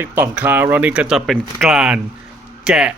ติ๊กต็อกคาแล้วนี่ก็จะเป็นการแกะ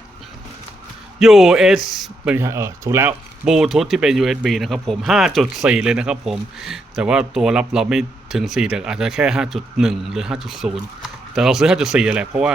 US เป็นไงเออถูกแล้วบลูทูธที่เป็น USB นะครับผม 5.4 เลยนะครับผม แต่ว่าตัวรับเราไม่ถึง 4 แต่อาจจะแค่ 5.1 หรือ 5.0 แต่เราซื้อ 5.4 แหละ เพราะว่า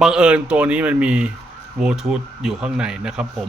บังเอิญตัวนี้มันมีบลูทูธอยู่ข้างในนะครับผม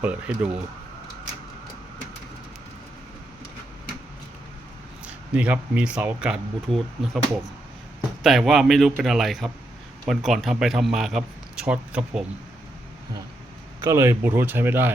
เปิดให้ดู นี่ครับ มีเสาอากาศบลูทูธนะครับผม แต่ว่าไม่รู้เป็นอะไรครับ วันก่อนทำไปทำมาครับช็อตครับผม ก็เลยบลูทูธใช้ไม่ได้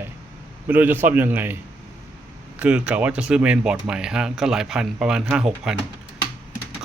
ไม่รู้จะซ่อมยังไง คือกะว่าจะซื้อเมนบอร์ดใหม่ฮะ ก็หลายพันประมาณห้าหกพัน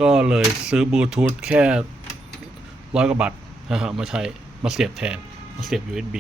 ก็เลยซื้อบลูทูธแค่ร้อยกว่าบาทนะฮะมาใช้มาเสียบแทน มาเสียบ USB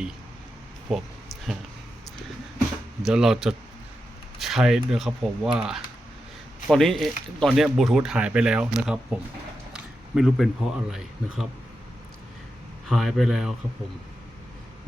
ผมเดี๋ยวเราจะใช้นะครับผมว่า ตอนนี้ตอนนี้บลูทูธหายไปแล้วนะครับผม ไม่รู้เป็นเพราะอะไรนะครับ หายไปแล้วครับผม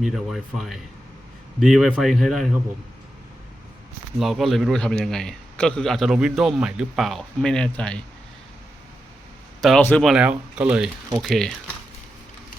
มีแต่ Wi-Fi ดี Wi-Fi ยังใช้ได้ครับผม เราก็เลยไม่รู้ทำยังไง ก็คืออาจจะลงวินโดว์ใหม่หรือเปล่าไม่แน่ใจ แต่เราซื้อมาแล้วก็เลย โอเค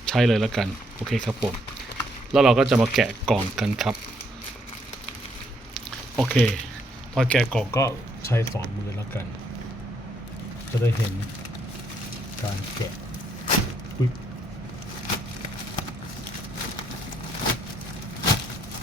ใช้เลยแล้วกัน โอเคครับผม แล้วเราก็จะมาแกะกล่องกันครับ โอเค พอแกะกล่องก็ใช้สองมือแล้วกัน จะได้เห็น การแกะอุ๊ย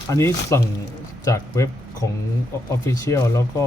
อันนี้สั่งจากเว็บของ Official แล้วก็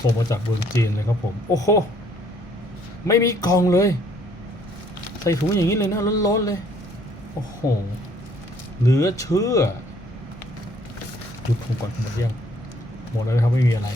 ส่งมาจากเมืองจีนเลยครับผม โอ้โห ไม่มีกล่องเลย ใส่ถุงอย่างนี้เลยนะล้อนๆเลย โอ้โห เหลือเชื่อดูถุงก่อนหมดยังหมดแล้วครับไม่มีอะไร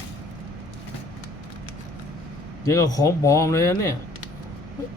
ยังกับของบอมเลยนะเนี่ย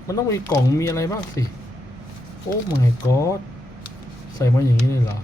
มันต้องมีกล่องมีอะไรบ้างสิ โอ้ my god ใส่มาอย่างนี้เลยเหรอ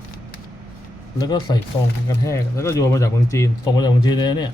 แล้วก็ใส่ซองเป็นกระแทก แล้วก็โยนมาจากเมืองจีน ส่งมาจากเมืองจีนเลยเนี่ย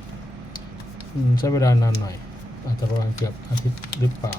ใช้เวลานานหน่อย อาจจะประมาณเกือบอาทิตย์หรือเปล่า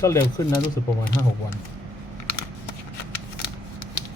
ก็เร็วขึ้นนะรู้สึกประมาณห้าหกวัน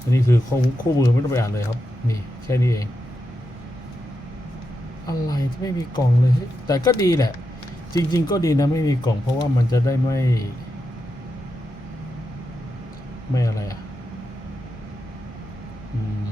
อันนี้คือคู่คู่มือไม่ต้องไปอ่านเลยครับ นี่แค่นี้เอง อะไรที่ไม่มีกล่องเลย แต่ก็ดีแหละ จริง ๆ ก็ดีนะไม่มีกล่องเพราะว่ามันจะได้ไม่ ไม่อะไรอะอม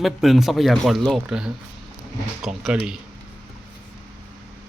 ไม่เปลืองทรัพยากรโลกนะฮะกล่องก็ดี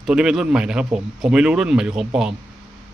ตัวนี้เป็นรุ่นใหม่นะครับผม ผมไม่รู้รุ่นใหม่หรือของปลอม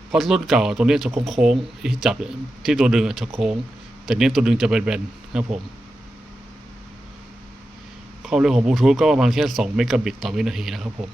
เพราะรุ่นเก่าตัวนี้จะโค้งๆที่จับเนี่ยที่ตัวดึงจะโค้ง แต่เนี้ยตัวดึงจะเป็นแบนๆนะครับผม ความเร็วของบลูทูธก็ประมาณแค่2เมกะบิตต่อวินาทีนะครับผม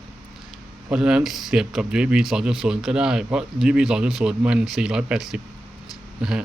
เพราะฉะนั้นเสียบกับ USB 2.0 ก็ได้ เพราะ USB 2.0 มัน 480 นะฮะ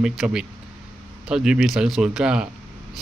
เมกะบิต ถ้า USB 3.0 ก็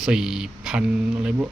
4,000 อะไรพวก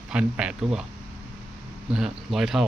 4,800หรือเปล่า นะฮะร้อยเท่า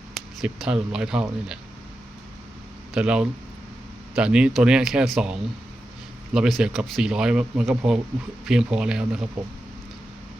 10 เท่าหรือร้อยเท่านี่แหละ แต่เราแต่นี้ตัวเนี้ยแค่สองเราไปเสียบกับ 400 มันก็พอเพียงพอแล้วนะครับผม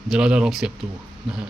เดี๋ยวเราจะลองเสียบดูนะฮะ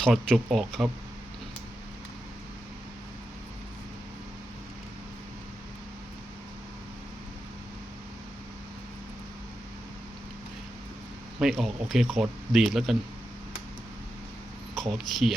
ถอดจุกออกครับไม่ออก โอเค ขอดีดแล้วกัน ขอเขี่ย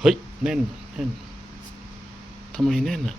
เฮ้ย แน่น แน่นทำไมแน่นอะ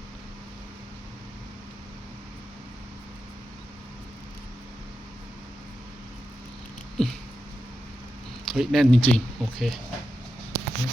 เฮ้ย แน่นจริง ๆ โอเค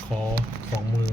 ขอสองมือ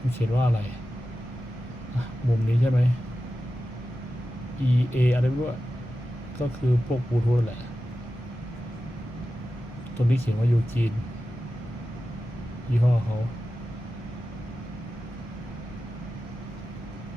มันเขียนว่าอะไรมุมนี้ใช่ไหม E A อะไรไม่รู้ก็คือพวกบลูทูธแหละตรงนี้เขียนว่ายูจีน ยี่ห้อเขา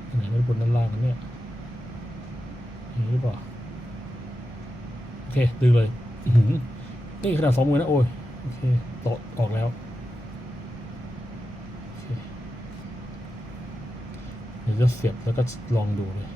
อันไหนไม่บนด้านล่างนะเนี่ย หรือเปล่าโอเค ดึงเลยนี่ขนาดสองมือนะ โอ้ย โอเคตกออกแล้วเเดี๋ยวจะเสียบแล้วก็ลองดูเลย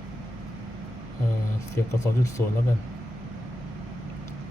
เเสียบกับสองจุดศูนย์แล้วกัน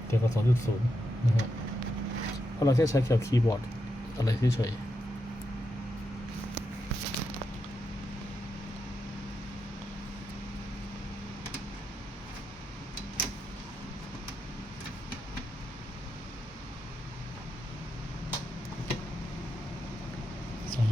เสียบกับสองจุดศูนย์นะฮะเพราะเราแค่ใช้กับคีย์บอร์ดอะไรเฉยๆ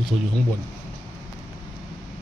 ศูนย์อยู่ข้างบน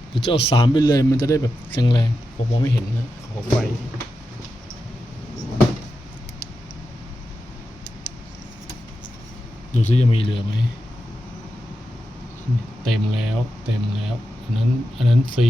หรือจะเอาสามไปเลยมันจะได้แบบแรงๆผมมองไม่เห็นนะขอไฟดูซิยังมีเหลือไหมเต็มแล้วเต็มแล้ว อันนั้นอันนั้นฟรี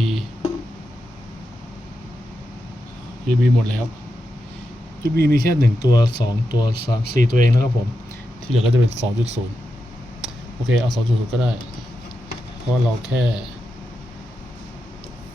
ยูบีหมดแล้วยูบีมีแค่หนึ่งตัวสองตัวสามสี่ตัวเองนะครับผม ที่เหลือก็จะเป็นสองจุดศูนย์โอเค เอาสองจุดศูนย์ก็ได้ ราะเราแค่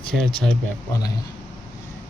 แค่ใช้แบบอะไร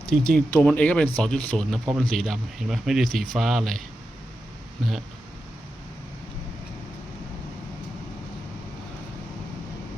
จริง ๆ ตัวมันเองก็เป็น 2.0 นะ เพราะมันสีดำเห็นไหมไม่ได้สีฟ้าอะไรนะฮะ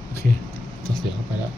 โอเคตัดเสียงเข้าไปแล้ว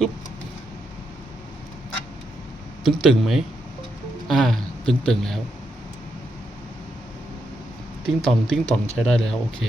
อึ๊บ ตึงๆไหม อ่า ตึงๆแล้ว ติ้งต่องติ้งต่องใช้ได้แล้ว โอเค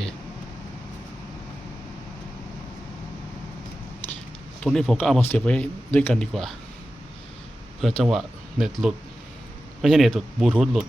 ตรงนี้ผมก็เอามาเสียบไว้ด้วยกันดีกว่าเผื่อจังหวะเน็ตหลุด ไม่ใช่เน็ตหลุดบลูทูธหลุด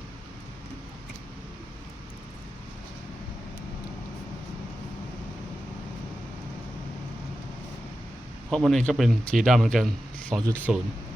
เพราะมันเองก็เป็นสีดำเหมือนกัน 2.0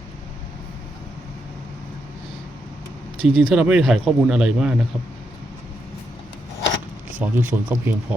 จริงๆ ถ้าเราไม่ได้ถ่ายข้อมูลอะไรมากนะครับ2.0ก็เพียงพอ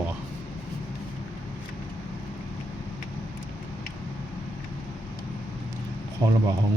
ความลำบาของ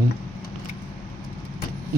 อ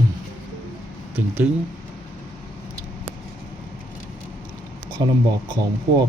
ตึงตึงๆความลำบากของพวก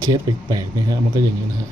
เคสแปลกๆนะฮะ มันก็อย่างนี้นะฮะ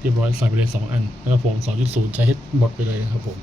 เรียบร้อยใส่ไปเลยสองอันนะครับผม2.0ใช้ให้หมดไปเลยนะครับผม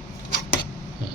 อ่า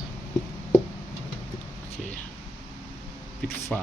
โอเคปิดฝา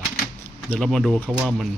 เดี๋ยวเรามาดูครับว่ามัน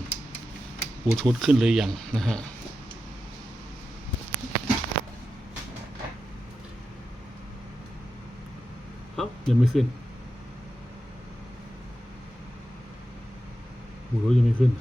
บลูทูธขึ้นหรือยังนะฮะเอ้ายังไม่ขึ้นบลูทูธยังไม่ขึ้น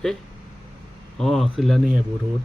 เอ๊ะ อ๋อ ขึ้นแล้วนี่ไงบลูทูธ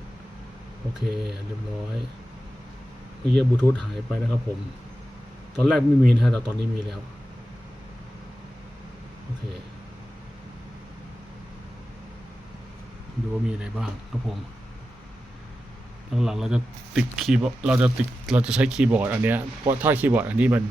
โอเคเรียบร้อยเมื่อกี้บลูทูธหายไปนะครับผม ตอนแรกไม่มีนะแต่ตอนนี้มีแล้ว โอเค ดูว่ามีอะไรบ้างครับผมหลังๆเราจะติดคีย์บอร์ดเราจะติดเราจะใช้คีย์บอร์ดอันเนี้ยเพราะถ้าคีย์บอร์ดอันนี้มัน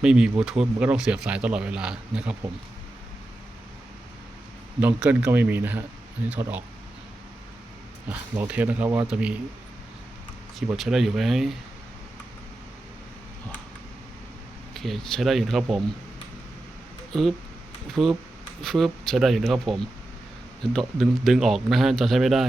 ไม่มีบลูทูธมันก็ต้องเสียบสายตลอดเวลานะครับผมดองเกิลก็ไม่มีนะฮะ อันนี้ถอดออก ลองเทสนะครับว่าจะมีคีย์บอร์ดใช้ได้อยู่ไหมโอเคใช้ได้อยู่นะครับผมอึ๊บฟึบฟึบใช้ได้อยู่นะครับผมดึงดึงดึงออกนะฮะจะใช้ไม่ได้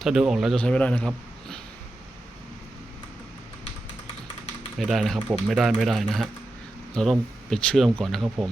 ถ้าดึงออกแล้วจะใช้ไม่ได้นะครับ ไม่ได้นะครับผมไม่ได้ไม่ได้นะฮะเราต้องไปเชื่อมก่อนนะครับผม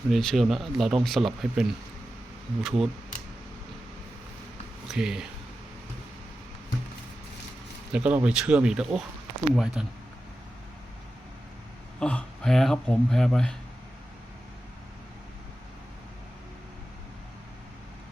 ไม่ได้เชื่อมนะเราต้องสลับให้เป็นบลูทูธโอเค แล้วก็ต้องไปเชื่อมอีกแล้วโอ้วุ่นวายจังอแพ้ครับผมแพ้ไป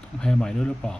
ต้องแพ้ใหม่ด้วยหรือเปล่า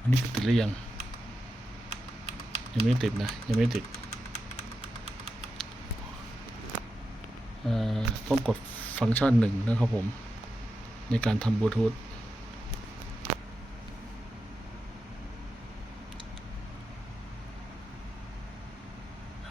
อันนี้ติดหรือยัง ยังไม่ติดนะ ยังไม่ติด เอ่อ ต้องกดฟังก์ชันหนึ่งนะครับผม ในการทำบลูทูธ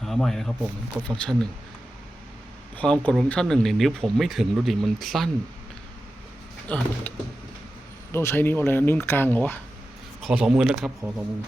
หาใหม่นะครับผมกดฟังก์ชันหนึ่งความกดฟังก์ชันหนึ่งเนี่ยนิ้วผมไม่ถึงดูดิมันสั้นต้องใช้นิ้วอะไรนะนิ้วกลางเหรอวะขอสองมือนะครับ ขอสองมือ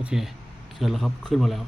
โอเคเกินแล้วครับ ขึ้นมาแล้ว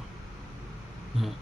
นะฮะ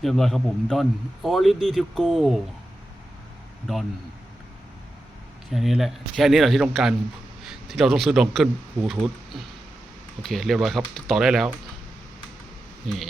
เรียบร้อยครับผมดอน all ready to go ดอนแค่นี้แหละ แค่นี้แหละที่ต้องการ ที่เราต้องซื้อดองเกิลบลูทูธโอเค เรียบร้อยครับ ต่อได้แล้ว นี่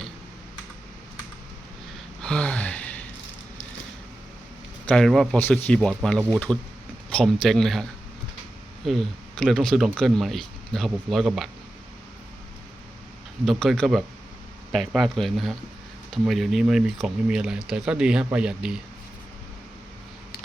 กลายเป็นว่าพอซื้อคีย์บอร์ดมาแล้วบลูทูธคอมเจ๊งเลยฮะ เออก็เลยต้องซื้อดองเกิลมาอีกนะครับผมร้อยกว่าบาทดองเกิลก็แบบแปลกมากเลยนะฮะทำไมเดี๋ยวนี้ไม่มีกล่องไม่มีอะไร แต่ก็ดีฮะประหยัดดี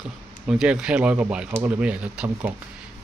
ก็มันแค่แค่ร้อยกว่าบาทเขาก็เลยไม่อยากจะทำกล่อง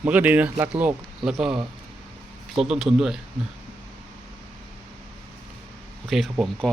มันก็ดีนะรักโลกแล้วก็ลดต้นทุนด้วยนะโอเคครับผมก็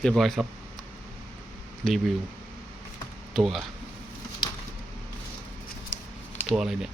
เรียบร้อยครับ รีวิว ตัว ตัวอะไรเนี่ย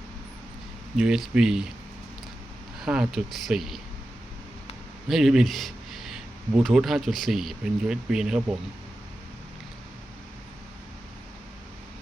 USB 5.4 ไม่ USB บลูทูธ5.4 เป็น USB นะครับผม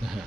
นะฮะ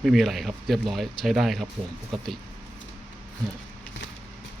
ไม่มีอะไรครับ เรียบร้อยใช้ได้ครับผมปกติ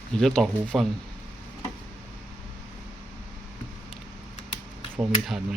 เดี๋ยวจะต่อหูฟัง โฟมมีฐานไหม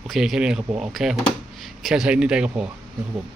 โอ เคแค่นี้ครับผมเอาแค่แค่ใช้นี่ได้ก็พอนะครับผม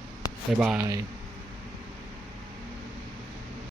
บ๊ายบาย